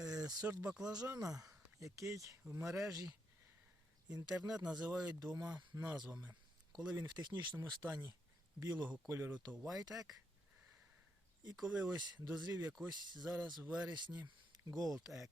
Е, Сорт баклажана, який в мережі інтернет називають двома назвами. Коли він в технічному стані білого кольору, то White Egg. І коли ось дозрів якось зараз в вересні Gold Egg.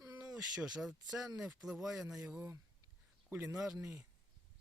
Ну що ж, а це не впливає на його кулінарні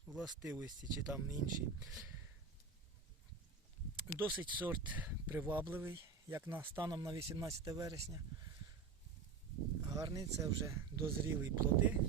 властивості чи там інші. Досить сорт привабливий, як на станом на 18 вересня. Гарний, це вже дозрілі плоди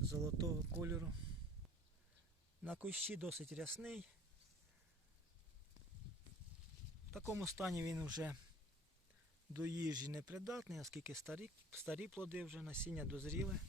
золотого кольору. На кущі досить рясний. В такому стані він вже до їжі не придатний, оскільки старі, старі плоди вже насіння дозріли.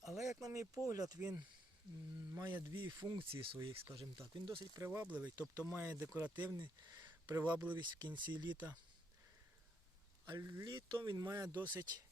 Але, як на мій погляд, він має дві функції своїх, скажімо так. Він досить привабливий, тобто має декоративну привабливість в кінці літа. А літом він має досить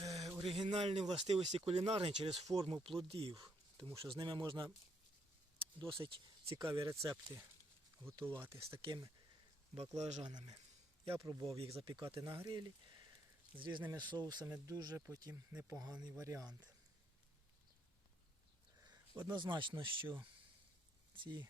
е, оригінальні властивості кулінарні через форму плодів, тому що з ними можна досить цікаві рецепти готувати з такими баклажанами. Я пробував їх запікати на грилі з різними соусами, дуже потім непоганий варіант. Однозначно, що ці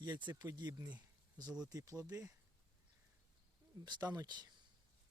яйцеподібні золоті плоди стануть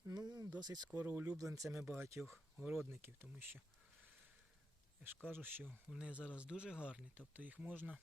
ну, досить скоро улюбленцями багатьох городників, тому що я ж кажу, що вони зараз дуже гарні, тобто їх можна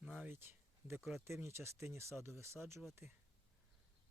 навіть в декоративній частині саду висаджувати,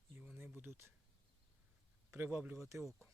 і вони будуть приваблювати око.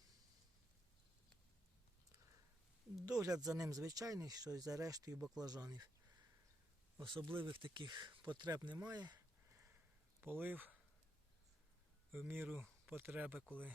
Догляд за ним звичайний, що й за рештою баклажанів. Особливих таких потреб немає. Полив в міру потреби, коли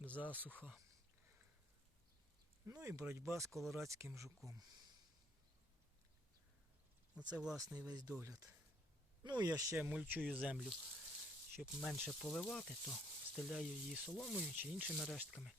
засуха. Ну і боротьба з колорадським жуком. Оце власне і весь догляд. Ну, я ще мульчую землю, щоб менше поливати, то стеляю її соломою чи іншими рештками.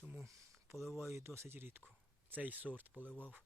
Тому поливаю досить рідко. Цей сорт поливав.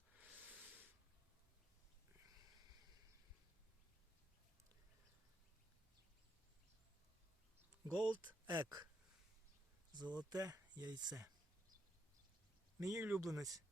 Gold Egg. Золоте яйце. Мій улюбленець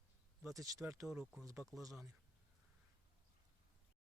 24-го року з баклажанів.